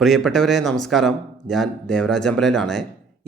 പ്രിയപ്പെട്ടവരെ നമസ്കാരം. ഞാൻ ദേവരാജ് അമ്പലയിലാണ്.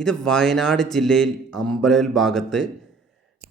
ഇത് വയനാട് ജില്ലയിൽ അമ്പലയിൽ ഭാഗത്ത്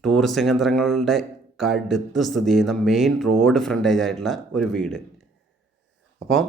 ടൂറിസം കേന്ദ്രങ്ങളുടെ കടുത്ത് സ്ഥിതി ചെയ്യുന്ന മെയിൻ റോഡ് ഫ്രണ്ടേജ് ആയിട്ടുള്ള ഒരു വീട്. അപ്പം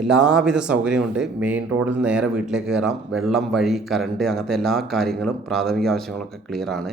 എല്ലാവിധ സൗകര്യമുണ്ട് മെയിൻ റോഡിൽ നേരെ വീട്ടിലേക്ക് കയറാം. വെള്ളം വഴി കറണ്ട് അങ്ങനത്തെ എല്ലാ കാര്യങ്ങളും പ്രാഥമിക ആവശ്യങ്ങളൊക്കെ ക്ലിയറാണ്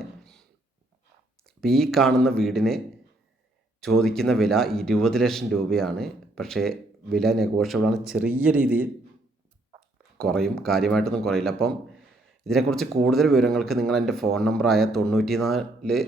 അപ്പോൾ ഈ കാണുന്ന വീടിന് ചോദിക്കുന്ന വില ഇരുപത് ലക്ഷം രൂപയാണ്. പക്ഷേ വില നെഗോഷ്യബിളാണ് ചെറിയ രീതിയിൽ കുറയും. കാര്യമായിട്ടൊന്നും കുറയില്ല. അപ്പം ഇതിനെക്കുറിച്ച് കൂടുതൽ വിവരങ്ങൾക്ക് നിങ്ങൾ എന്റെ ഫോൺ നമ്പറായ തൊണ്ണൂറ്റി നാല്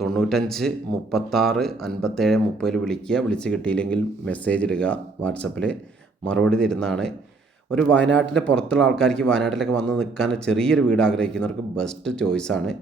തൊണ്ണൂറ്റഞ്ച് മുപ്പത്താറ് അൻപത്തേഴ് മുപ്പതിൽ വിളിക്കുക. വിളിച്ച് കിട്ടിയില്ലെങ്കിൽ മെസ്സേജ് ഇടുക വാട്സപ്പിൽ മറുപടി തരുന്നതാണ്. ഒരു വയനാട്ടിന്റെ പുറത്തുള്ള ആൾക്കാർക്ക് വയനാട്ടിലൊക്കെ വന്ന് നിൽക്കാൻ ചെറിയൊരു വീട് ആഗ്രഹിക്കുന്നവർക്ക് ബെസ്റ്റ് ചോയ്സാണ്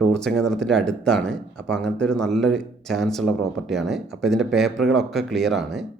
ടൂറിസം കേന്ദ്രത്തിന്റെ അടുത്താണ്. അപ്പോൾ അങ്ങനത്തെ ഒരു നല്ലൊരു ചാൻസ് ഉള്ള പ്രോപ്പർട്ടിയാണ് അപ്പോൾ ഇതിന്റെ പേപ്പറുകളൊക്കെ ക്ലിയർ ആണ്.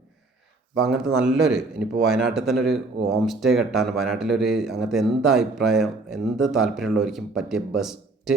അപ്പോൾ അങ്ങനത്തെ നല്ലൊരു ഇനിയിപ്പോൾ വയനാട്ടിൽ തന്നെ ഒരു ഹോം സ്റ്റേ കെട്ടാൻ വയനാട്ടിലൊരു അങ്ങനത്തെ എന്ത് അഭിപ്രായം എന്ത് താല്പര്യമുള്ളവർക്കും പറ്റിയ ബെസ്റ്റ്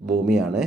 ഭൂമിയാണ്.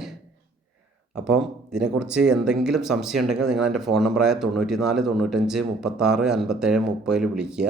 അപ്പം ഇതിനെക്കുറിച്ച് എന്തെങ്കിലും സംശയം ഉണ്ടെങ്കിൽ നിങ്ങൾ എന്റെ ഫോൺ നമ്പറായ തൊണ്ണൂറ്റി നാല് തൊണ്ണൂറ്റഞ്ച് മുപ്പത്താറ് അൻപത്തേഴ് മുപ്പതിൽ വിളിക്കുക.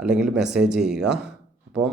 അല്ലെങ്കിൽ മെസ്സേജ് ചെയ്യുക. അപ്പം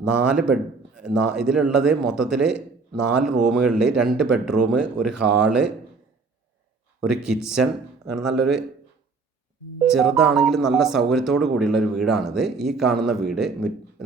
നാല് ബെഡ് ഇതിലുള്ളത് മൊത്തത്തിൽ നാല് റൂമുകളിൽ രണ്ട് ബെഡ്റൂം ഒരു ഹാൾ ഒരു കിച്ചൺ അങ്ങനെ നല്ലൊരു ചെറുതാണെങ്കിലും നല്ല സൗകര്യത്തോടു കൂടിയുള്ള ഒരു വീടാണിത്. ഈ കാണുന്ന വീട്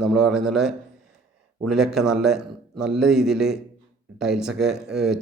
നമ്മൾ പറയുന്ന പോലെ ഉള്ളിലൊക്കെ നല്ല നല്ല രീതിയിൽ ടൈൽസൊക്കെ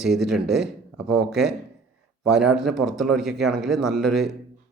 ചെയ്തിട്ടുണ്ട്. അപ്പോൾ ഓക്കെ വയനാട്ടിന് പുറത്തുള്ളവർക്കൊക്കെ ആണെങ്കിൽ നല്ലൊരു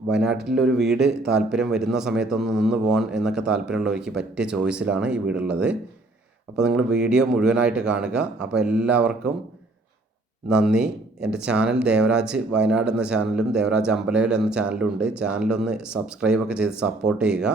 വയനാട്ടിലൊരു വീട് താല്പര്യം വരുന്ന സമയത്തൊന്ന് നിന്ന് പോകാൻ എന്നൊക്കെ താല്പര്യമുള്ളവർക്ക് പറ്റിയ ചോയ്സിലാണ് ഈ വീടുള്ളത്. അപ്പോൾ നിങ്ങൾ വീഡിയോ മുഴുവനായിട്ട് കാണുക. അപ്പോൾ എല്ലാവർക്കും നന്ദി. എന്റെ ചാനൽ ദേവരാജ് വയനാട് എന്ന ചാനലും ദേവരാജ് അമ്പലവേൽ എന്ന ചാനലും ഉണ്ട്. ചാനലൊന്ന് സബ്സ്ക്രൈബൊക്കെ ചെയ്ത് സപ്പോർട്ട് ചെയ്യുക.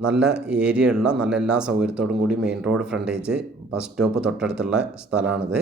നല്ല ഏരിയ ഉള്ള നല്ല എല്ലാ സൗകര്യത്തോടും കൂടി main road frontage bus stop തൊട്ടടുത്തുള്ള സ്ഥലമാണിത്.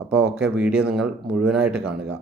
അപ്പോൾ ഒക്കെ വീഡിയോ നിങ്ങൾ മുഴുവനായിട്ട് കാണുക.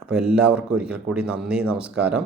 അപ്പോൾ എല്ലാവർക്കും ഒരിക്കൽ കൂടി നന്ദി നമസ്കാരം.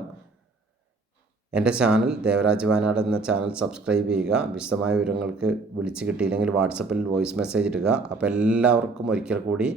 എന്റെ ചാനൽ ദേവരാജ് വയനാട് എന്ന ചാനൽ സബ്സ്ക്രൈബ് ചെയ്യുക. വിശദമായ വിവരങ്ങൾക്ക് വിളിച്ച് കിട്ടിയില്ലെങ്കിൽ വാട്സപ്പിൽ വോയിസ് മെസ്സേജ് ഇടുക. അപ്പോൾ എല്ലാവർക്കും ഒരിക്കൽ കൂടി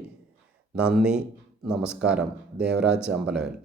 നന്ദി നമസ്കാരം. ദേവരാജ് അമ്പലവേൽ